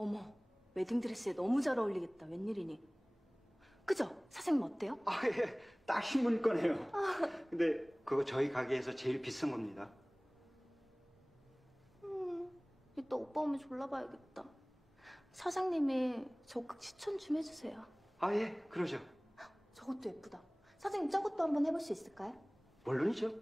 어머, 웨딩드레스에 너무 잘 어울리겠다. 웬일이니? 그죠? 사장님 어때요? 아, 예. 딱 신문 거네요. 근데 그거 저희 가게에서 제일 비싼 겁니다. 음, 이따 오빠 오면 졸라봐야겠다. 사장님이 적극 추천 좀 해주세요. 아, 예. 그러죠. 저것도 예쁘다. 사장님 저것도 한번 해볼 수 있을까요? 물론이죠.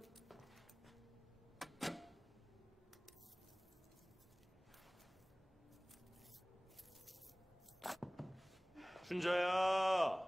춘자야.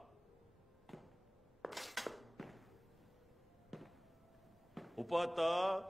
오빠 왔다.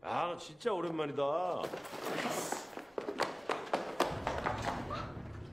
아, 진짜 오랜만이다.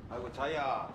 아이고 자이야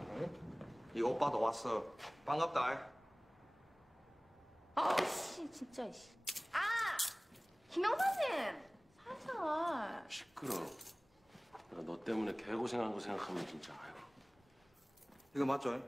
이 오빠도 왔어 반갑다 아씨 진짜 씨. 아 김영사님 살살. 시끄러. 내가 너 때문에 개고생한 거 생각하면 진짜 아유. 이거 맞죠?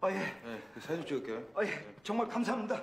아, 예. 네 사진 좀 찍을게 아, 예. 정말 감사합니다.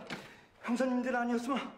형사님들 아니었으면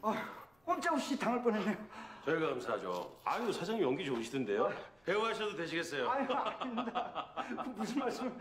아, 꼼짝없이 당할 뻔했네요. 저희가 감사하죠. 아유, 사장님 연기 좋으시던데요. 배우 하셔도 되시겠어요. 아유, 아닙니다. 그 무슨 말씀?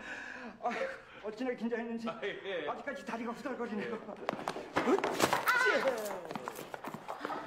아, 어찌나 긴장했는지 아, 예. 아직까지 다리가 후달거리네요.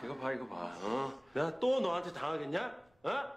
이거 봐, 이거 봐. 어? 내가 또 너한테 당하겠냐? 어?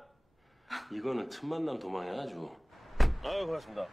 이거는 틈만 남 도망이야 아주. 아유, 고맙습니다.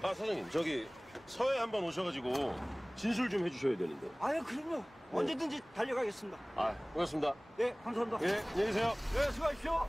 아, 사장님, 저기 서해 한번 오셔가지고 진술 좀 해주셔야 되는데. 아유, 그럼요. 언제든지 달려가겠습니다. 아, 고맙습니다. 네, 감사합니다. 예, 안녕히 계세요. 네, 수고하십시오.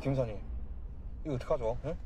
김사님 이거 어떡하죠? 예?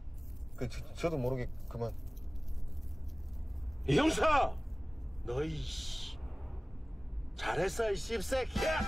그 저, 저도 모르게 그만 이 형사! 너이 씨. 잘했어, 이 씹새끼야!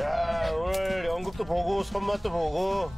야, 오늘 연극도 보고, 손맛도 보고,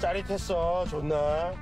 짜릿했어, 좋나?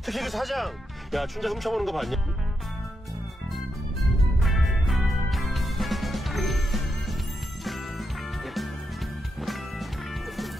특히 그 사장! 야, 춘자 훔쳐보는 거 봤냐?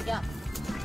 야,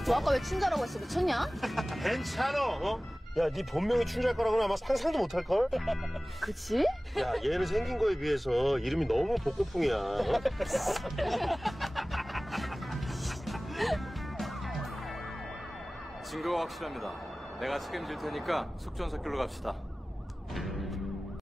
너 아까 왜 춘자라고 했어? 미쳤냐? 괜찮아, 어? 야, 네 본명이 춘자일 거라고는 아마 상상도 못할 걸? 그치? 야, 얘는 생긴 거에 비해서 이름이 너무 복고풍이야. 어? 증거가 확실합니다. 내가 책임질 테니까 속전속결로 갑시다.